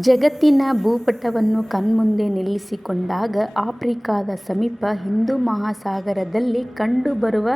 ಜಗತ್ತಿನ ಭೂಪಟವನ್ನು ಕಣ್ಮುಂದೆ ನಿಲ್ಲಿಸಿಕೊಂಡಾಗ ಆಫ್ರಿಕಾದ ಸಮೀಪ ಹಿಂದೂ ಮಹಾಸಾಗರದಲ್ಲಿ ಕಂಡುಬರುವ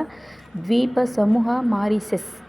ದ್ವೀಪ ಸಮೂಹ ಮಾರಿಷಸ್.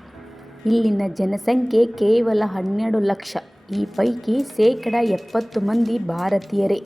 ಇಲ್ಲಿನ ಜನಸಂಖ್ಯೆ ಕೇವಲ ಹನ್ನೆರಡು ಲಕ್ಷ. ಈ ಪೈಕಿ ಶೇಕಡ ಎಪ್ಪತ್ತು ಮಂದಿ ಭಾರತೀಯರೇ.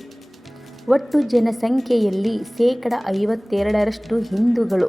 ಒಟ್ಟು ಜನಸಂಖ್ಯೆಯಲ್ಲಿ ಶೇಕಡ ಐವತ್ತೆರಡರಷ್ಟು ಹಿಂದೂಗಳು.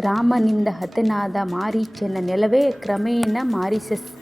ರಾಮನಿಂದ ಹತನಾದ ಮಾರೀಚನ ನೆಲವೇ ಕ್ರಮೇಣ ಮಾರಿಷಸ್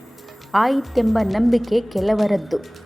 ಆಯಿತೆಂಬ ನಂಬಿಕೆ ಕೆಲವರದ್ದು.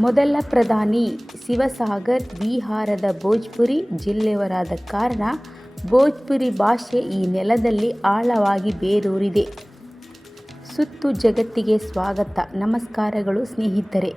ಮೊದಲ ಪ್ರಧಾನಿ ಶಿವಸಾಗರ್ ಬಿಹಾರದ ಭೋಜ್ಪುರಿ ಜಿಲ್ಲೆಯವರಾದ ಕಾರಣ ಭೋಜ್ಪುರಿ ಭಾಷೆ ಈ ನೆಲದಲ್ಲಿ ಆಳವಾಗಿ ಬೇರೂರಿದೆ. ಸುತ್ತು ಜಗತ್ತಿಗೆ ಸ್ವಾಗತ ನಮಸ್ಕಾರಗಳು ಸ್ನೇಹಿತರೆ.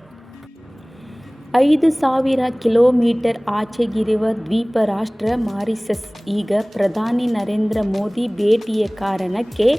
ಐದು ಸಾವಿರ ಕಿಲೋಮೀಟರ್ ಆಚೆಗಿರುವ ದ್ವೀಪ ರಾಷ್ಟ್ರ ಮಾರಿಸಸ್ ಈಗ ಪ್ರಧಾನಿ ನರೇಂದ್ರ ಮೋದಿ ಭೇಟಿಯ ಕಾರಣಕ್ಕೆ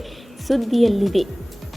ಸುದ್ದಿಯಲ್ಲಿದೆ.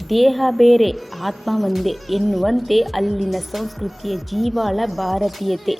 ದೇಹ ಬೇರೆ, ಆತ್ಮ ಒಂದೇ ಎನ್ನುವಂತೆ ಅಲ್ಲಿನ ಸಂಸ್ಕೃತಿಯ ಜೀವಾಳ ಭಾರತೀಯತೆ.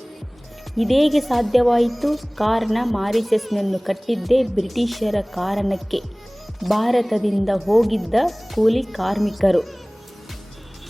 ಇದೇಗೆ ಸಾಧ್ಯವಾಯಿತು? ಕಾರಣ ಮಾರಿಸಸ್ನನ್ನು ಕಟ್ಟಿದ್ದೇ ಬ್ರಿಟಿಷರ ಕಾರಣಕ್ಕೆ. ಭಾರತದಿಂದ ಹೋಗಿದ್ದ ಕೂಲಿ ಕಾರ್ಮಿಕರು.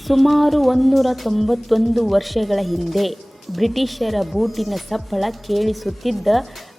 ಸುಮಾರು ಒಂದೂರ ತೊಂಬತ್ತೊಂದು ವರ್ಷಗಳ ಹಿಂದೆ. ಬ್ರಿಟಿಷರ ಬೂಟಿನ ಸಪ್ಪಳ ಕೇಳಿಸುತ್ತಿದ್ದ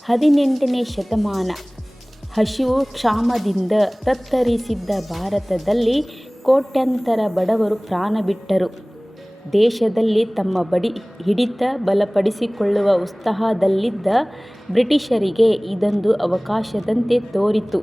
ಹದಿನೆಂಟನೇ ಶತಮಾನ. ಹಸಿವು ಕ್ಷಾಮದಿಂದ ತತ್ತರಿಸಿದ್ದ ಭಾರತದಲ್ಲಿ ಕೋಟ್ಯಂತರ ಬಡವರು ಪ್ರಾಣ ಬಿಟ್ಟರು. ದೇಶದಲ್ಲಿ ತಮ್ಮ ಬಡಿ ಹಿಡಿತ ಬಲಪಡಿಸಿಕೊಳ್ಳುವ ಉತ್ಸಾಹದಲ್ಲಿದ್ದ ಬ್ರಿಟಿಷರಿಗೆ ಇದೊಂದು ಅವಕಾಶದಂತೆ ತೋರಿತು.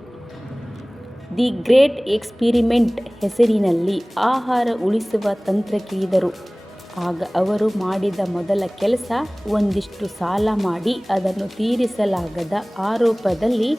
ದಿ ಗ್ರೇಟ್ ಎಕ್ಸ್ಪಿರಿಮೆಂಟ್ ಹೆಸರಿನಲ್ಲಿ ಆಹಾರ ಉಳಿಸುವ ತಂತ್ರಕ್ಕಿಳಿದರು. ಆಗ ಅವರು ಮಾಡಿದ ಮೊದಲ ಕೆಲಸ ಒಂದಿಷ್ಟು ಸಾಲ ಮಾಡಿ ಅದನ್ನು ತೀರಿಸಲಾಗದ ಆರೋಪದಲ್ಲಿ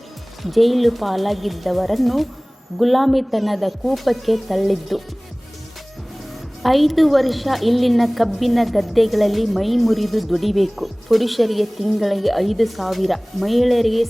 ಜೈಲುಪಾಲಾಗಿದ್ದವರನ್ನು ಗುಲಾಮತನದ ಕೂಪಕ್ಕೆ ತಳ್ಳಿದ್ದು. ಐದು ವರ್ಷ ಇಲ್ಲಿನ ಕಬ್ಬಿನ ಗದ್ದೆಗಳಲ್ಲಿ ಮೈ ಮುರಿದು ದುಡಿಬೇಕು. ಪುರುಷರಿಗೆ ತಿಂಗಳಿಗೆ ಐದು ಸಾವಿರ, ಮಹಿಳೆಯರಿಗೆ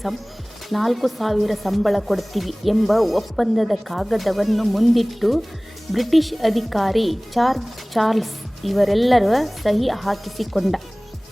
ನಾಲ್ಕು ಸಾವಿರ ಸಂಬಳ ಕೊಡ್ತೀವಿ ಎಂಬ ಒಪ್ಪಂದದ ಕಾಗದವನ್ನು ಮುಂದಿಟ್ಟು ಬ್ರಿಟಿಷ್ ಅಧಿಕಾರಿ ಜಾರ್ಜ್ ಚಾರ್ಲ್ಸ್ ಇವರೆಲ್ಲರ ಸಹಿ ಹಾಕಿಸಿಕೊಂಡ.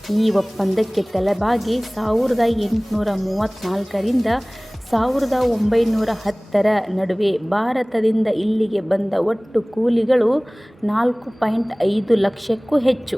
ಈ ಒಪ್ಪಂದಕ್ಕೆ ತಲೆಬಾಗಿ ಸಾವಿರದ ಎಂಟುನೂರ ಮೂವತ್ನಾಲ್ಕರಿಂದ ಸಾವಿರದ ಒಂಬೈನೂರ ಹತ್ತರ ನಡುವೆ ಭಾರತದಿಂದ ಇಲ್ಲಿಗೆ ಬಂದ ಒಟ್ಟು ಕೂಲಿಗಳು ನಾಲ್ಕು ಪಾಯಿಂಟ್ ಐದು ಲಕ್ಷಕ್ಕೂ ಹೆಚ್ಚು.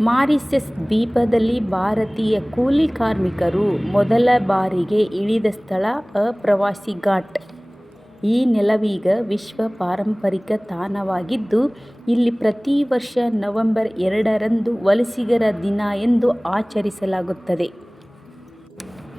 ಮಾರಿಸಸ್ ದ್ವೀಪದಲ್ಲಿ ಭಾರತೀಯ ಕೂಲಿ ಕಾರ್ಮಿಕರು ಮೊದಲ ಬಾರಿಗೆ ಇಳಿದ ಸ್ಥಳ ಅಪ್ರವಾಸಿ ಘಾಟ್. ಈ ನೆಲವೀಗ ವಿಶ್ವ ಪಾರಂಪರಿಕ ತಾಣವಾಗಿದ್ದು, ಇಲ್ಲಿ ಪ್ರತಿ ವರ್ಷ ನವೆಂಬರ್ ಎರಡರಂದು ವಲಸಿಗರ ದಿನ ಎಂದು ಆಚರಿಸಲಾಗುತ್ತದೆ.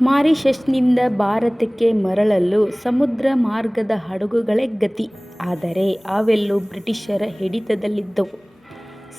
ಮಾರಿಷಸ್ನಿಂದ ಭಾರತಕ್ಕೆ ಮರಳಲು ಸಮುದ್ರ ಮಾರ್ಗದ ಹಡಗುಗಳೇ ಗತಿ. ಆದರೆ ಅವೆಲ್ಲೂ ಬ್ರಿಟಿಷರ ಹಿಡಿತದಲ್ಲಿದ್ದವು.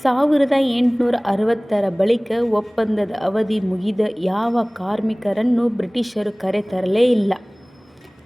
ಸಾವಿರದ ಎಂಟುನೂರ ಅರವತ್ತರ ಬಳಿಕ ಒಪ್ಪಂದದ ಅವಧಿ ಮುಗಿದ ಯಾವ ಕಾರ್ಮಿಕರನ್ನು ಬ್ರಿಟಿಷರು ಕರೆತರಲೇ ಇಲ್ಲ.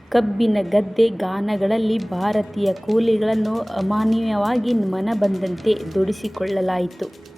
ಕಬ್ಬಿನ ಗದ್ದೆ ಗಾನಗಳಲ್ಲಿ ಭಾರತೀಯ ಕೂಲಿಗಳನ್ನು ಅಮಾನವೀಯವಾಗಿ ಮನಬಂದಂತೆ ದುಡಿಸಿಕೊಳ್ಳಲಾಯಿತು.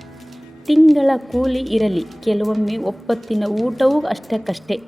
ತಿಂಗಳ ಕೂಲಿ ಇರಲಿ, ಕೆಲವೊಮ್ಮೆ ಒಪ್ಪತ್ತಿನ ಊಟವೂ ಅಷ್ಟಕ್ಕಷ್ಟೇ.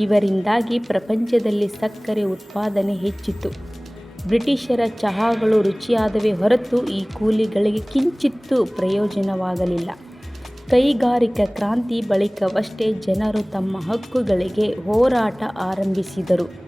ಇವರಿಂದಾಗಿ ಪ್ರಪಂಚದಲ್ಲಿ ಸಕ್ಕರೆ ಉತ್ಪಾದನೆ ಹೆಚ್ಚಿತು. ಬ್ರಿಟಿಷರ ಚಹಾಗಳು ರುಚಿಯಾದವೇ ಹೊರತು ಈ ಕೂಲಿಗಳಿಗೆ ಕಿಂಚಿತ್ತೂ ಪ್ರಯೋಜನವಾಗಲಿಲ್ಲ. ಕೈಗಾರಿಕಾ ಕ್ರಾಂತಿ ಬಳಿಕವಷ್ಟೇ ಜನರು ತಮ್ಮ ಹಕ್ಕುಗಳಿಗೆ ಹೋರಾಟ ಆರಂಭಿಸಿದರು.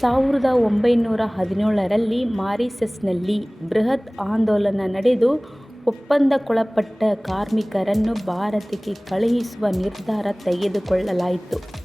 ಸಾವಿರದ ಒಂಬೈನೂರ ಹದಿನೇಳರಲ್ಲಿ ಮಾರಿಸಸ್ನಲ್ಲಿ ಬೃಹತ್ ಆಂದೋಲನ ನಡೆದು ಒಪ್ಪಂದಕ್ಕೊಳಪಟ್ಟ ಕಾರ್ಮಿಕರನ್ನು ಭಾರತಕ್ಕೆ ಕಳುಹಿಸುವ ನಿರ್ಧಾರ ತೆಗೆದುಕೊಳ್ಳಲಾಯಿತು.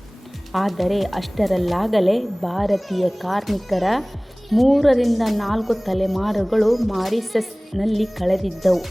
ಆದರೆ ಅಷ್ಟರಲ್ಲಾಗಲೇ ಭಾರತೀಯ ಕಾರ್ಮಿಕರ ಮೂರರಿಂದ ನಾಲ್ಕು ತಲೆಮಾರುಗಳು ಮಾರಿಸಸ್ನಲ್ಲಿ ಕಳೆದಿದ್ದವು.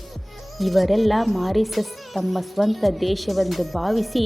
ಇವರೆಲ್ಲ ಮಾರಿಸಸ್ ತಮ್ಮ ಸ್ವಂತ ದೇಶವೆಂದು ಭಾವಿಸಿ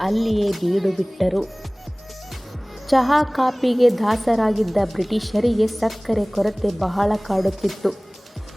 ಅಲ್ಲಿಯೇ ಬೀಡುಬಿಟ್ಟರು. ಚಹಾ ಕಾಫಿಗೆ ದಾಸರಾಗಿದ್ದ ಬ್ರಿಟಿಷರಿಗೆ ಸಕ್ಕರೆ ಕೊರತೆ ಬಹಳ ಕಾಡುತ್ತಿತ್ತು.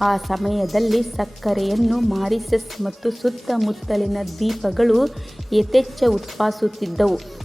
ಆ ಸಮಯದಲ್ಲಿ ಸಕ್ಕರೆಯನ್ನು ಮಾರಿಸಸ್ ಮತ್ತು ಸುತ್ತಮುತ್ತಲಿನ ದ್ವೀಪಗಳು ಯಥೇಚ್ಛ ಉತ್ಪಾದಿಸುತ್ತಿದ್ದವು.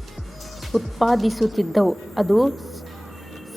ಅದು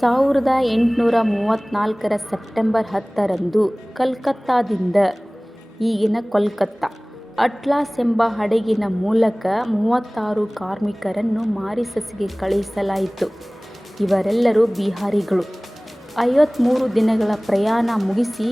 ಸಾವಿರದ ಎಂಟುನೂರ ಮೂವತ್ತ್ನಾಲ್ಕರ ಸೆಪ್ಟೆಂಬರ್ ಹತ್ತರಂದು ಕಲ್ಕತ್ತಾದಿಂದ, (ಈಗಿನ ಕೋಲ್ಕತ್ತಾ ಅಟ್ಲಾಸ್ ಎಂಬ ಹಡಗಿನ ಮೂಲಕ ಮೂವತ್ತಾರು ಕಾರ್ಮಿಕರನ್ನು ಮಾರಿಸಸ್ಗೆ ಕಳುಹಿಸಲಾಯಿತು. ಇವರೆಲ್ಲರೂ ಬಿಹಾರಿಗಳು. ಐವತ್ತ್ಮೂರು ದಿನಗಳ ಪ್ರಯಾಣ ಮುಗಿಸಿ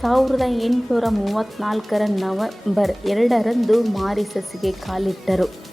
ಸಾವಿರದ ಎಂಟುನೂರ ಮೂವತ್ತ್ನಾಲ್ಕರ ನವೆಂಬರ್ ಎರಡರಂದು ಮಾರಿಸಸ್ಗೆ ಕಾಲಿಟ್ಟರು.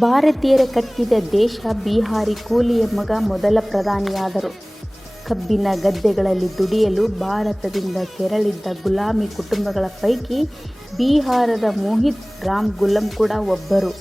ಭಾರತೀಯರೇ ಕಟ್ಟಿದ ದೇಶ ಬಿಹಾರಿ ಕೂಲಿಯ ಮಗ ಮೊದಲ ಪ್ರಧಾನಿಯಾದರು. ಕಬ್ಬಿನ ಗದ್ದೆಗಳಲ್ಲಿ ದುಡಿಯಲು ಭಾರತದಿಂದ ತೆರಳಿದ್ದ ಗುಲಾಮಿ ಕುಟುಂಬಗಳ ಪೈಕಿ ಬಿಹಾರದ ಮೋಹಿತ್ ರಾಮ್ ಗುಲಾಂ ಕೂಡ ಒಬ್ಬರು.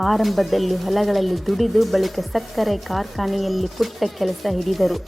ಆರಂಭದಲ್ಲಿ ಹೊಲಗಳಲ್ಲಿ ದುಡಿದು ಬಳಿಕ ಸಕ್ಕರೆ ಕಾರ್ಖಾನೆಯಲ್ಲಿ ಪುಟ್ಟ ಕೆಲಸ ಹಿಡಿದರು.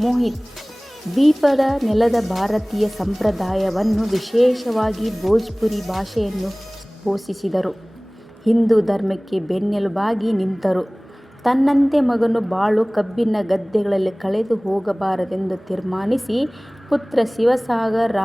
ಮೋಹಿತ್, ದ್ವೀಪದ ನೆಲದ ಭಾರತೀಯ ಸಂಪ್ರದಾಯವನ್ನು ವಿಶೇಷವಾಗಿ ಭೋಜ್ಪುರಿ ಭಾಷೆಯನ್ನು ಪೋಷಿಸಿದರು. ಹಿಂದೂ ಧರ್ಮಕ್ಕೆ ಬೆನ್ನೆಲುಬಾಗಿ ನಿಂತರು. ತನ್ನಂತೆ ಮಗನು ಬಾಳು ಕಬ್ಬಿನ ಗದ್ದೆಗಳಲ್ಲಿ ಕಳೆದು ಹೋಗಬಾರದೆಂದು ತೀರ್ಮಾನಿಸಿ ಪುತ್ರ ಶಿವಸಾಗರ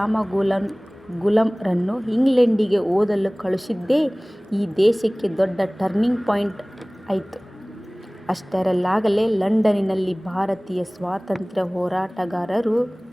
ಗುಲಂರನ್ನು ಇಂಗ್ಲೆಂಡಿಗೆ ಓದಲು ಕಳುಹಿಸಿದ್ದೇ ಈ ದೇಶಕ್ಕೆ ದೊಡ್ಡ ಟರ್ನಿಂಗ್ ಪಾಯಿಂಟ್ ಆಯ್ತು. ಅಷ್ಟರಲ್ಲಾಗಲೇ ಲಂಡನ್ನಿನಲ್ಲಿ ಭಾರತೀಯ ಸ್ವಾತಂತ್ರ್ಯ ಹೋರಾಟಗಾರರು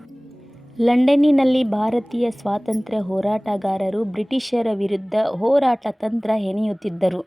ಲಂಡನ್ನಿನಲ್ಲಿ ಭಾರತೀಯ ಸ್ವಾತಂತ್ರ್ಯ ಹೋರಾಟಗಾರರು ಬ್ರಿಟಿಷರ ವಿರುದ್ಧ ಹೋರಾಟ ತಂತ್ರ ಹೆಣೆಯುತ್ತಿದ್ದರು.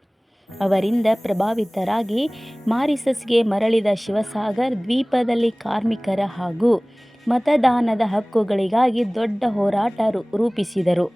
ಅವರಿಂದ ಪ್ರಭಾವಿತರಾಗಿ ಮಾರಿಸಸ್ಗೆ ಮರಳಿದ ಶಿವಸಾಗರ್ ದ್ವೀಪದಲ್ಲಿ ಕಾರ್ಮಿಕರ ಹಾಗೂ ಮತದಾನದ ಹಕ್ಕುಗಳಿಗಾಗಿ ದೊಡ್ಡ ಹೋರಾಟ ರೂಪಿಸಿದರು.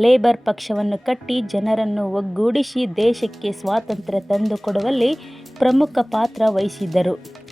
ಲೇಬರ್ ಪಕ್ಷವನ್ನು ಕಟ್ಟಿ ಜನರನ್ನು ಒಗ್ಗೂಡಿಸಿ ದೇಶಕ್ಕೆ ಸ್ವಾತಂತ್ರ್ಯ ತಂದುಕೊಡುವಲ್ಲಿ ಪ್ರಮುಖ ಪಾತ್ರ ವಹಿಸಿದರು.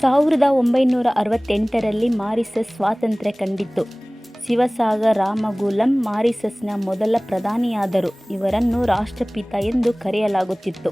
ಸಾವಿರದ ಒಂಬೈನೂರ ಅರವತ್ತೆಂಟರಲ್ಲಿ ಮಾರಿಸಸ್ ಸ್ವಾತಂತ್ರ್ಯ ಕಂಡಿತು. ಶಿವಸಾಗರ್ ರಾಮಗುಲಂ ಮಾರಿಸಸ್ನ ಮೊದಲ ಪ್ರಧಾನಿಯಾದರು. ಇವರನ್ನು ರಾಷ್ಟ್ರಪಿತ ಎಂದು ಕರೆಯಲಾಗುತ್ತಿತ್ತು.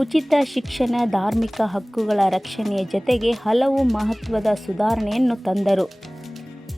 ಉಚಿತ ಶಿಕ್ಷಣ, ಧಾರ್ಮಿಕ ಹಕ್ಕುಗಳ ರಕ್ಷಣೆಯ ಜೊತೆಗೆ ಹಲವು ಮಹತ್ವದ ಸುಧಾರಣೆಯನ್ನು ತಂದರು.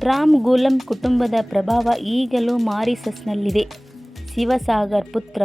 ರಾಮಗುಲಾಂ ಕುಟುಂಬದ ಪ್ರಭಾವ ಈಗಲೂ ಮಾರಿಸಸ್ನಲ್ಲಿದೆ ಶಿವಸಾಗರ್ ಪುತ್ರ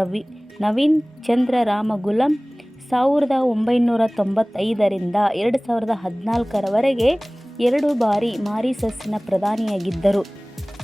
ನವೀನ್ ಚಂದ್ರ ರಾಮಗುಲಾಂ ಸಾವಿರದ ಒಂಬೈನೂರ ತೊಂಬತ್ತೈದರಿಂದ ಎರಡು ಸಾವಿರದ ಹದಿನಾಲ್ಕರವರೆಗೆ ಎರಡು ಬಾರಿ ಮಾರಿಸಸ್ಸಿನ ಪ್ರಧಾನಿಯಾಗಿದ್ದರು.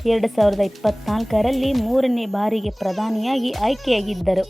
ಎರಡು ಸಾವಿರದ ಇಪ್ಪತ್ನಾಲ್ಕರಲ್ಲಿ ಮೂರನೇ ಬಾರಿಗೆ ಪ್ರಧಾನಿಯಾಗಿ ಆಯ್ಕೆಯಾಗಿದ್ದರು.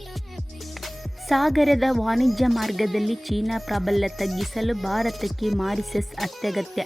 ಸಾಗರದ ವಾಣಿಜ್ಯ ಮಾರ್ಗದಲ್ಲಿ ಚೀನಾ ಪ್ರಾಬಲ್ಯ ತಗ್ಗಿಸಲು ಭಾರತಕ್ಕೆ ಮಾರಿಸಸ್ ಅತ್ಯಗತ್ಯ.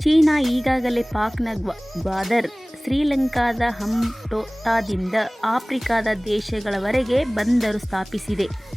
ಚೀನಾ ಈಗಾಗಲೇ ಪಾಕ್ನ ಗ್ವಾದರ್, ಶ್ರೀಲಂಕಾದ ಹಂಟೋಟಾದಿಂದ ಆಫ್ರಿಕಾದ ದೇಶಗಳವರೆಗೆ ಬಂದರು ಸ್ಥಾಪಿಸಿದೆ.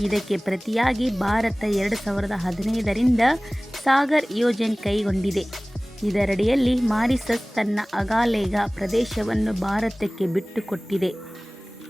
ಇದಕ್ಕೆ ಪ್ರತಿಯಾಗಿ ಭಾರತ ಎರಡು ಸಾವಿರದ ಹದಿನೈದರಿಂದ ಸಾಗರ್ ಯೋಜನೆ ಕೈಗೊಂಡಿದೆ. ಇದರಡಿಯಲ್ಲಿ ಮಾರಿಸಸ್ ತನ್ನ ಅಗಾಲೇಗ ಪ್ರದೇಶವನ್ನು ಭಾರತಕ್ಕೆ ಬಿಟ್ಟುಕೊಟ್ಟಿದೆ.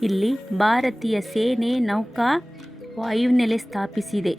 ಇಲ್ಲಿ ಭಾರತೀಯ ಸೇನೆ ನೌಕಾ, ವಾಯುನೆಲೆ ಸ್ಥಾಪಿಸಿದೆ.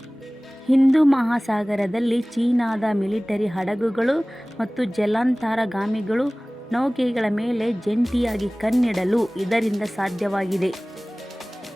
ಹಿಂದೂ ಮಹಾಸಾಗರದಲ್ಲಿ ಚೀನಾದ ಮಿಲಿಟರಿ ಹಡಗುಗಳು ಮತ್ತು ಜಲಾಂತರಗಾಮಿಗಳು ನೌಕೆಗಳ ಮೇಲೆ ಜಂಟಿಯಾಗಿ ಕಣ್ಣಿಡಲು ಇದರಿಂದ ಸಾಧ್ಯವಾಗಿದೆ.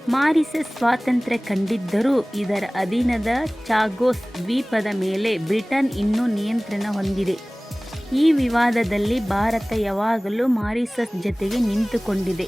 ಮಾರಿಷಸ್ ಸ್ವಾತಂತ್ರ್ಯ ಕಂಡಿದ್ದರೂ ಇದರ ಅಧೀನದ ಚಾಗೋಸ್ ದ್ವೀಪದ ಮೇಲೆ ಬ್ರಿಟನ್ ಇನ್ನೂ ನಿಯಂತ್ರಣ ಹೊಂದಿದೆ. ಈ ವಿವಾದದಲ್ಲಿ ಭಾರತ ಯಾವಾಗಲೂ ಮಾರಿಸಸ್ ಜತೆಗೆ ನಿಂತುಕೊಂಡಿದೆ.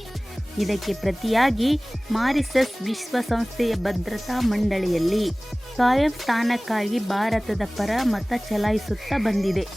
ಇದಕ್ಕೆ ಪ್ರತಿಯಾಗಿ ಮಾರಿಸಸ್ ವಿಶ್ವಸಂಸ್ಥೆಯ ಭದ್ರತಾ ಮಂಡಳಿಯಲ್ಲಿ ಸ್ವಯಂ ಸ್ಥಾನಕ್ಕಾಗಿ ಭಾರತದ ಪರ ಮತ ಚಲಾಯಿಸುತ್ತಾ ಬಂದಿದೆ.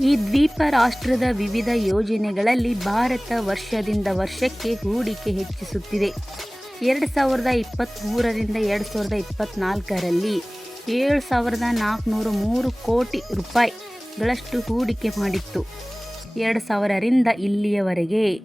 ಈ ದ್ವೀಪ ರಾಷ್ಟ್ರದ ವಿವಿಧ ಯೋಜನೆಗಳಲ್ಲಿ ಭಾರತ ವರ್ಷದಿಂದ ವರ್ಷಕ್ಕೆ ಹೂಡಿಕೆ ಹೆಚ್ಚಿಸುತ್ತಿದೆ. ಎರಡು ಸಾವಿರದ ಇಪ್ಪತ್ತ್ಮೂರರಿಂದ ಎರಡು ಸಾವಿರದ ಇಪ್ಪತ್ತ್ನಾಲ್ಕರಲ್ಲಿ ಏಳು ಸಾವಿರದ ನಾಲ್ಕುನೂರ ಮೂರು ಕೋಟಿ ರೂಪಾಯಿಗಳಷ್ಟು ಹೂಡಿಕೆ ಮಾಡಿತ್ತು. ಎರಡು ಸಾವಿರರಿಂದ ಇಲ್ಲಿಯವರೆಗೆ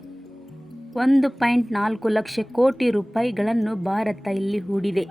ಒಂದು ಪಾಯಿಂಟ್ ನಾಲ್ಕು ಲಕ್ಷ ಕೋಟಿ ರೂಪಾಯಿಗಳನ್ನು ಭಾರತ ಇಲ್ಲಿ ಹೂಡಿದೆ.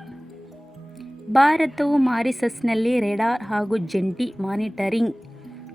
ಭಾರತವು ಮಾರಿಸಸ್ನಲ್ಲಿ ರೆಡಾರ್ ಹಾಗೂ ಜಂಟಿ ಮಾನಿಟರಿಂಗ್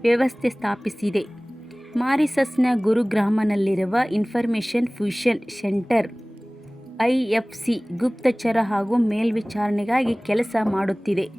ವ್ಯವಸ್ಥೆ ಸ್ಥಾಪಿಸಿದೆ. ಮಾರಿಸಸ್ನ ಗುರುಗ್ರಾಮನಲ್ಲಿರುವ ಇನ್ಫರ್ಮೇಷನ್ ಫ್ಯೂಷನ್ ಸೆಂಟರ್ ಐಎಫ್ಸಿ ಗುಪ್ತಚರ ಹಾಗೂ ಮೇಲ್ವಿಚಾರಣೆಗಾಗಿ ಕೆಲಸ ಮಾಡುತ್ತಿದೆ.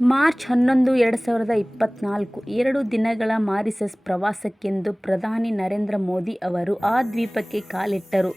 ಮಾರ್ಚ್ ಹನ್ನೊಂದು, ಎರಡು ಸಾವಿರದ ಇಪ್ಪತ್ನಾಲ್ಕು ಎರಡು ದಿನಗಳ ಮಾರಿಸಸ್ ಪ್ರವಾಸಕ್ಕೆಂದು ಪ್ರಧಾನಿ ನರೇಂದ್ರ ಮೋದಿ ಅವರು ಆ ದ್ವೀಪಕ್ಕೆ ಕಾಲಿಟ್ಟರು.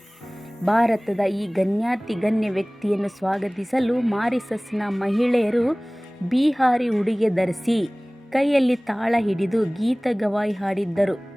ಭಾರತದ ಈ ಗಣ್ಯಾತಿಗಣ್ಯ ವ್ಯಕ್ತಿಯನ್ನು ಸ್ವಾಗತಿಸಲು ಮಾರಿಸಸ್ನ ಮಹಿಳೆಯರು ಬಿಹಾರಿ ಉಡುಗೆ ಧರಿಸಿ, ಕೈಯಲ್ಲಿ ತಾಳ ಹಿಡಿದು ಗೀತ ಗವಾಯಿ ಹಾಡಿದರು.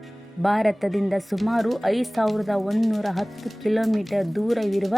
ಭಾರತದಿಂದ ಸುಮಾರು ಐದು ಸಾವಿರದ ಒಂದುನೂರ ಹತ್ತು ಕಿಲೋಮೀಟರ್ ದೂರವಿರುವ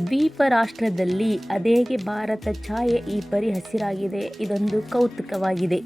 ದ್ವೀಪ ರಾಷ್ಟ್ರದಲ್ಲಿ ಅದೇಗೆ ಭಾರತ ಛಾಯೆ ಈ ಪರಿ ಹಸಿರಾಗಿದೆ ಇದೊಂದು ಕೌತುಕವಾಗಿದೆ.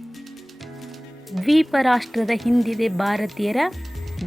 ದ್ವೀಪ ರಾಷ್ಟ್ರದ ಹಿಂದಿದೆ ಭಾರತೀಯರ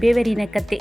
ಬೆವರಿನ ಕತೆ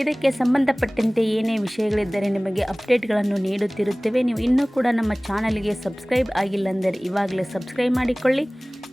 ಇದಕ್ಕೆ ಸಂಬಂಧಪಟ್ಟಂತೆ ಏನೇ ವಿಷಯಗಳಿದ್ದರೆ ನಿಮಗೆ ಅಪ್ಡೇಟ್ಗಳನ್ನು ನೀಡುತ್ತಿರುತ್ತೇವೆ. ನೀವು ಇನ್ನೂ ಕೂಡ ನಮ್ಮ ಚಾನಲ್ಗೆ ಸಬ್ಸ್ಕ್ರೈಬ್ ಆಗಿಲ್ಲ ಅಂದರೆ ಇವಾಗಲೇ ಸಬ್ಸ್ಕ್ರೈಬ್ ಮಾಡಿಕೊಳ್ಳಿ.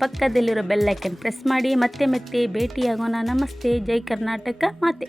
ಪಕ್ಕದಲ್ಲಿರೋ ಬೆಲ್ಲೈಕನ್ ಪ್ರೆಸ್ ಮಾಡಿ. ಮತ್ತೆ ಮತ್ತೆ ಭೇಟಿಯಾಗೋಣ. ನಮಸ್ತೆ. ಜೈ ಕರ್ನಾಟಕ ಮಾತೆ